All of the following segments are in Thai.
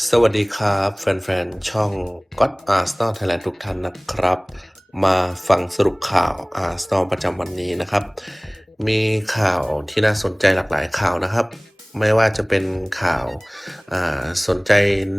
สวัสดีครับ แฟนๆ ช่อง God Arsenal Thailand ทุกท่านนะครับ มาฟังสรุปข่าว Arsenal ประจำวันนี้นะครับ มีข่าวที่น่าสนใจหลากหลายข่าวนะครับ ไม่ว่าจะเป็นข่าวาสนใจ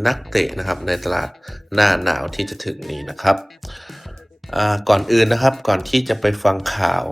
นักเตะนะครับในตลาดหน้าหนาวที่จะถึงนี้นะครับ ก่อนอื่นนะครับก่อนที่จะไปฟังข่าว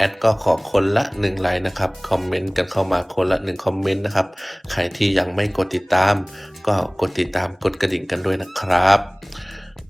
แอดก็ขอคนละหนึ่งไลน์นะครับคอมเมนต์กันเข้ามาคนละหนึ่งคอมเมนต์นะครับใครที่ยังไม่กดติดตาม ก็กดติดตามกดกระดิ่งกันด้วยนะครับ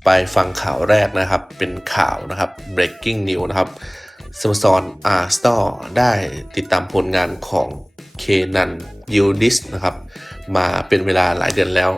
ไปฟังข่าวแรกนะครับเป็นข่าวนะครับ breaking news นะครับสโมสรอาร์สตอได้ติดตามผลงานของเคนันยูดิสนะครับมาเป็นเวลาหลายเดือนแล้ว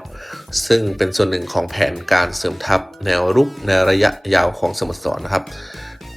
ซึ่งเป็นส่วนหนึ่งของแผนการเสริมทัพแนวรุกในระยะยาวของสโมสรนะครับ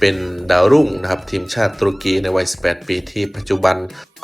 เป็นดาวรุ่งนะครับทีมชาติตุรกีในวัย 18 ปีที่ปัจจุบัน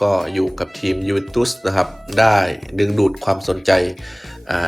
ก็อยู่กับทีมยูเวนตุสนะครับได้ดึงดูดความสนใจ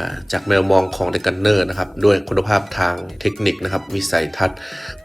าจากแมวมองของเดกันเนอร์นะครับด้วยคุณภาพทางเทคนิคนะครับวิสัยทัศน์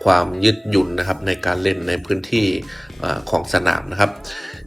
ความยืดหยุ่นนะครับในการเล่นในพื้นที่อของสนามนะครับ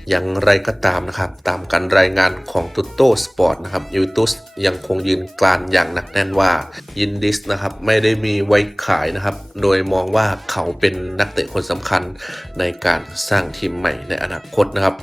อย่างไรก็ตามนะครับ ตามการรายงานของตุตโต้สปอร์ตนะครับยูตุสยังคงยืนกรานอย่างหนักแน่นว่ายินดิสนะครับไม่ได้มีไว้ขายนะครับ โดยมองว่าเขาเป็นนักเตะคนสำคัญในการสร้างทีมใหม่ในอนาคตนะครับ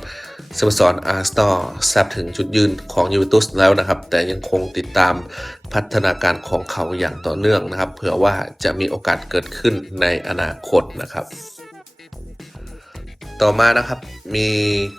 สโมสรอาร์สตอทราบถึงจุดยืนของยูตุสแล้วนะครับ แต่ยังคงติดตามพัฒนาการของเขาอย่างต่อเนื่องนะครับ เผื่อว่าจะมีโอกาสเกิดขึ้นในอนาคตนะครับ ต่อมานะครับมี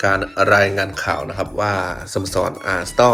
การรายงานข่าวนะครับว่าสโมสรอาร์สตอ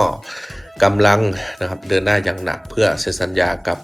กำลังนะครับเดินหน้าอย่างหนักเพื่อเซ็นสัญญากับ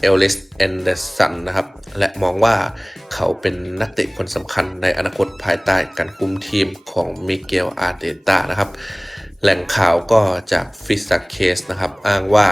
เอลลิสแอนเดอร์สันนะครับและมองว่าเขาเป็นนักเตะคนสำคัญในอนาคตภายใต้การคุมทีมของมิเกลอาร์เตตานะครับ แหล่งข่าวก็จากฟิสเคสนะครับ อ้างว่า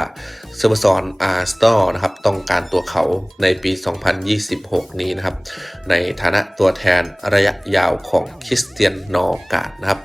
สโมสรอาร์สตอนะครับต้องการตัวเขาในปี 2026 นี้นะครับ ในฐานะตัวแทนระยะยาวของคริสเตียนนอการ์ดนะครับ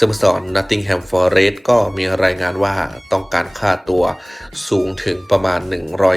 สโมสรน o ตติงแฮมฟอร์เรสก็มีรายงานว่าต้องการค่าตัวสูงถึงประมาณ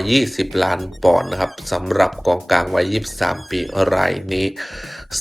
120 ล้านปอนด์นะครับสำหรับกองกลางวัย 23 ปีรายนี้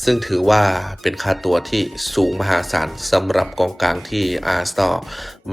ซึ่งถือว่าเป็นค่าตัวที่สูงมหาศาลสำหรับกองกลางที่อาร์สตอ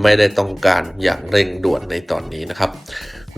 ไม่ได้ต้องการอย่างเร่งด่วนในตอนนี้นะครับ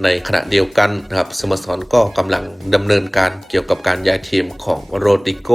ในขณะเดียวกันนะครับสโมสรก็กำลังดำเนินการเกี่ยวกับการย้ายทีมของโรดิโก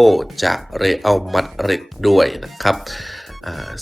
จากเรอัลมาดริดด้วยนะครับ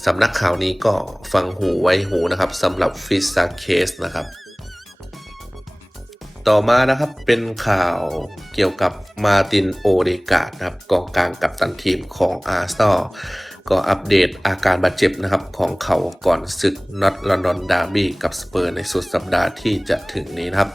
สำนักข่าวนี้ก็ฟังหูไว้หูนะครับสำหรับฟิซาเคสนะครับ ต่อมานะครับเป็นข่าวเกี่ยวกับมาตินโอเดกาดนะครับกองกลางกับตันทีมของอาร์ซอลก็อัปเดตอาการบาดเจ็บนะครับของเขาก่อนศึกนัดลอนดอนดาร์บี้กับสเปอร์ในสุดสัปดาห์ที่จะถึงนี้นะครับ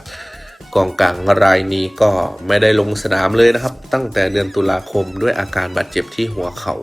กองกลางรายนี้ก็ไม่ได้ลงสนามเลยนะครับ ตั้งแต่เดือนตุลาคมด้วยอาการบาดเจ็บที่หัวเขา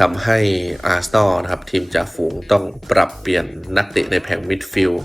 ทำให้อาร์เซอลนะครับทีมจ่าฝูงต้องปรับเปลี่ยนนักเตะในแผงมิดฟิลด์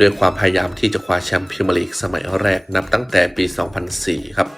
ด้วยความพยายามที่จะคว้าแชมป์พรีเมียร์ลีกสมัยแรกนับตั้งแต่ปี 2004 ครับ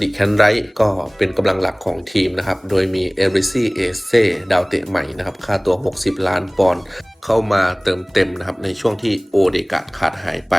ดิแคนไรท์ก็เป็นกำลังหลักของทีมนะครับ โดยมีเอริซี่เอเซ่ดาวเตะใหม่นะครับ ค่าตัว 60 ล้านปอนด์เข้ามาเติมเต็มนะครับในช่วงที่โอเดกาดขาดหายไป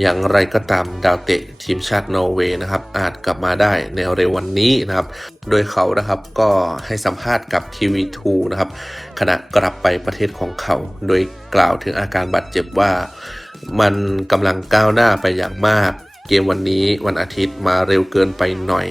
อย่างไรก็ตามดาวเตะทีมชาตินอร์เวย์นะครับอาจกลับมาได้ในเร็ววันนี้นะครับ โดยเขานะครับก็ให้สัมภาษณ์กับทีวีทูนะครับขณะกลับไปประเทศของเขา โดยกล่าวถึงอาการบาดเจ็บว่า มันกำลังก้าวหน้าไปอย่างมาก เกมวันนี้วันอาทิตย์มาเร็วเกินไปหน่อย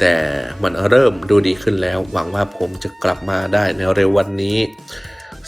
แต่มันเริ่มดูดีขึ้นแล้ว หวังว่าผมจะกลับมาได้ในเร็ววันนี้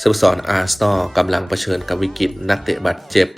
สโมสรอาร์สตอกำลังเผชิญกับวิกฤตนักเตะบาดเจ็บ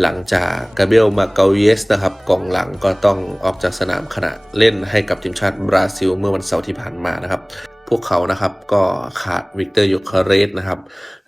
หลังจากกาเบียลมาเกาเยสนะครับกองหลังก็ต้องออกจากสนามขณะเล่นให้กับทีมชาติบราซิลเมื่อวันเสาร์ที่ผ่านมานะครับ พวกเขานะครับก็ขาดวิกเตอร์ยูคาเรสนะครับ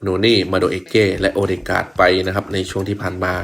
โนนี่มาโดเอเก้และโอเดกาดไปนะครับในช่วงที่ผ่านมา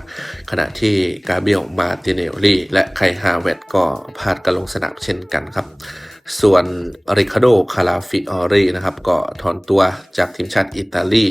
ขณะที่กาเบรียลมาติเนลลี่และไคฮาเวตก็พลาดการลงสนามเช่นกันครับส่วนริคาโด คาราฟิออรีนะครับ ก็ถอนตัวจากทีมชาติอิตาลี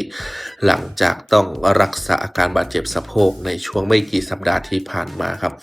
หลังจากต้องรักษาอาการบาดเจ็บสะโพกในช่วงไม่กี่สัปดาห์ที่ผ่านมาครับ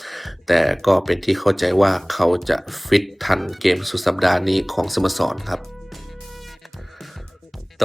แต่ก็เป็นที่เข้าใจว่าเขาจะฟิตทันเกมสุดสัปดาห์นี้ของสโมสรครับ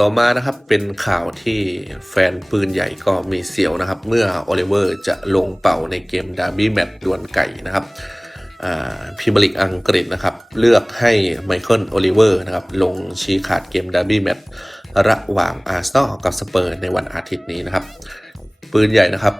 ต่อมานะครับเป็นข่าวที่แฟนปืนใหญ่ก็มีเสียวนะครับ เมื่อโอลิเวอร์จะลงเป่าในเกมดาร์บี้แมตช์ดวลไก่นะครับพิมยร์ลิกอังกฤษนะครับ เลือกให้ไมเคิลโอลิเวอร์นะครับ ลงชี้ขาดเกมดาร์บี้แมตช์ระหว่างอาร์เซนอลกับสเปอร์ในวันอาทิตย์นี้นะครับ ปืนใหญ่นะครับ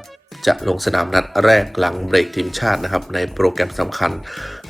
จะลงสนามนัดแรกหลังเบรกทีมชาตินะครับ ในโปรแกรมสำคัญ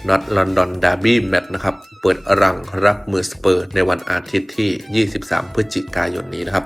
นัดลอนดอนดาร์บี้แมตช์นะครับ เปิดรังรับมือสเปอร์ในวันอาทิตย์ที่ 23 พฤศจิกายนนี้นะครับ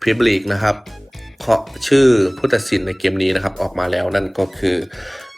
พรีเมียร์ลีกนะครับเคาะชื่อผู้ตัดสินในเกมนี้นะครับออกมาแล้วนั่นก็คือ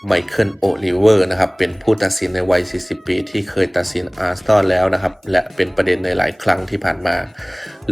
ไมเคิลโอลิเวอร์นะครับเป็นผู้ตัดสินในวัย 40 ปี ที่เคยตัดสินอาร์เซนอลแล้วนะครับ และเป็นประเด็นในหลายครั้งที่ผ่านมา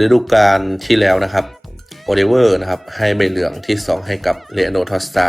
ฤดูกาลที่แล้วนะครับ โอลิเวอร์นะครับให้ใบเหลืองที่ 2 ให้กับเลโนทอสตา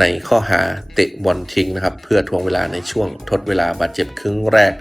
ในข้อหาเตะบอลทิ้งนะครับ เพื่อทวงเวลาในช่วงทดเวลาบาดเจ็บครึ่งแรก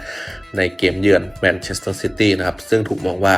ในเกมเยือนแมนเชสเตอร์ซิตี้นะครับ ซึ่งถูกมองว่า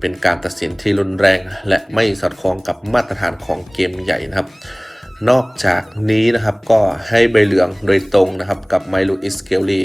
เป็นการตัดสินที่รุนแรง และไม่สอดคล้องกับมาตรฐานของเกมใหญ่นะครับนอกจากนี้นะครับก็ให้ใบเหลืองโดยตรงนะครับกับไมลูอิสเกลลี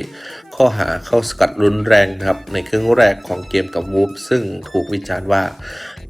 ข้อหาเข้าสกัดรุนแรงนะครับในครึ่งแรกของเกมกับวูฟซึ่งถูกวิจารณ์ว่า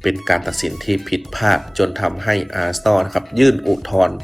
เป็นการตัดสินที่ผิดพลาดจนทำให้อาร์เซนอนะครับยื่นอุทธรณ์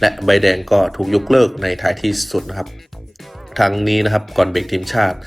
และใบแดงก็ถูกยกเลิกในท้ายที่สุดนะครับทั้งนี้นะครับก่อนเบรกทีมชาติ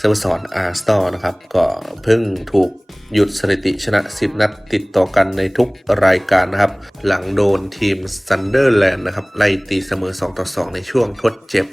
สโมสรอาร์สตอนะครับก็เพิ่งถูกหยุดสถิติชนะ 10 นัดติดต่อกันในทุกรายการนะครับ หลังโดนทีมซันเดอร์แลนด์นะครับไล่ตีเสมอ 2 ต่อ 2 ในช่วงทดเจ็บ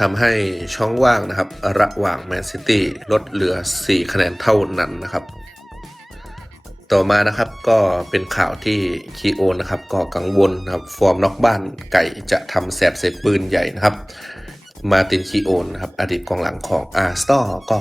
ทำให้ช่องว่างนะครับ ระหว่างแมนซิตี้ลดเหลือ 4 คะแนนเท่านั้นนะครับ ต่อมานะครับก็เป็นข่าวที่คีโอนะครับก็กังวลนะครับฟอร์มนอกบ้านไก่จะทำแสบเสร็จปืนใหญ่นะครับ มาตินคีโอนนะครับอดีตกองหลังของอาร์สตอก็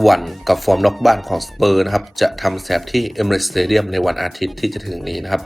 หวั่นกับฟอร์มนอกบ้านของสเปอร์นะครับจะทำแสบที่เอเมเรสสเตเดียมในวันอาทิตย์ที่จะถึงนี้นะครับ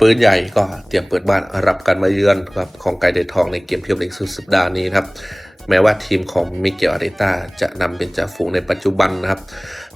ปืนใหญ่ก็เตรียมเปิดบ้านรับการมาเยือนครับของไก่เดทองในเกมเพียบเล็กสุดสัปดาห์นี้นะครับ แม้ว่าทีมของมิเกลอาริต้าจะนำเป็นจ่าฝูงในปัจจุบันนะครับ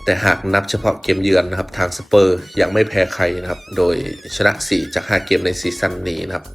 แต่หากนับเฉพาะเกมเยือนนะครับ ทางสเปอร์ยังไม่แพ้ใครนะครับ โดยชนะ 4 จาก 5 เกมในซีซั่นนี้นะครับ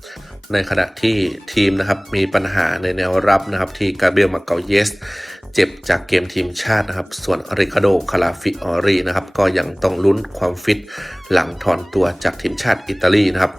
ในขณะที่ทีมนะครับมีปัญหาในแนวรับนะครับ ที่กาเบรียลมาเกาเยส เจ็บจากเกมทีมชาตินะครับ ส่วนริคาโดคาราฟิออรีนะครับ ก็ยังต้องลุ้นความฟิตหลังถอนตัวจากทีมชาติอิตาลีนะครับ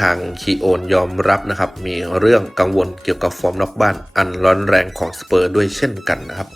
ทางคีโอนยอมรับนะครับ มีเรื่องกังวลเกี่ยวกับฟอร์มนอกบ้าน อันร้อนแรงของสเปอร์ด้วยเช่นกันนะครับ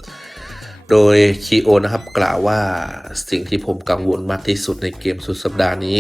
โดยคีโอนะครับกล่าวว่าสิ่งที่ผมกังวลมากที่สุดในเกมสุดสัปดาห์นี้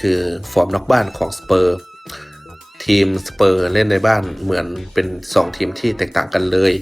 คือฟอร์มนอกบ้านของสเปอร์ทีมสเปอร์เล่นในบ้านเหมือนเป็น 2 ทีมที่แตกต่างกันเลย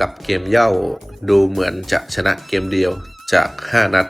กับเกมเย่าดูเหมือนจะชนะเกมเดียวจาก 5 นัด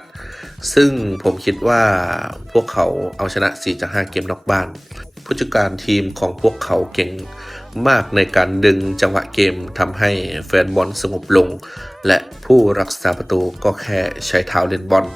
ซึ่งผมคิดว่าพวกเขาเอาชนะ 4 จาก 5 เกมนอกบ้าน ผู้จัดการทีมของพวกเขาเก่งมากในการดึงจังหวะเกมทำให้แฟนบอลสงบลง และผู้รักษาประตูก็แค่ใช้เท้าเล่นบอล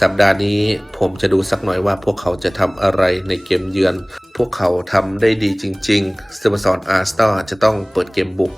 สัปดาห์นี้ผมจะดูสักหน่อยว่าพวกเขาจะทำอะไรในเกมเยือน พวกเขาทำได้ดีจริงๆสโมสรอาร์สตาจะต้องเปิดเกมบุก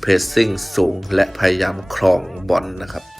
เพรสซิ่งสูงและพยายามครองบอลนะครับ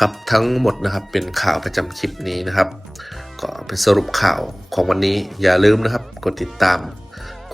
ครับทั้งหมดนะครับเป็นข่าวประจำคลิปนี้นะครับ ก็เป็นสรุปข่าวของวันนี้อย่าลืมนะครับ กดติดตาม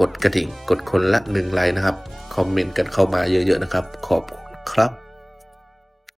กดกระดิ่ง กดคนละหนึ่งไลค์นะครับ คอมเมนต์กันเข้ามาเยอะๆนะครับ ขอบคุณครับ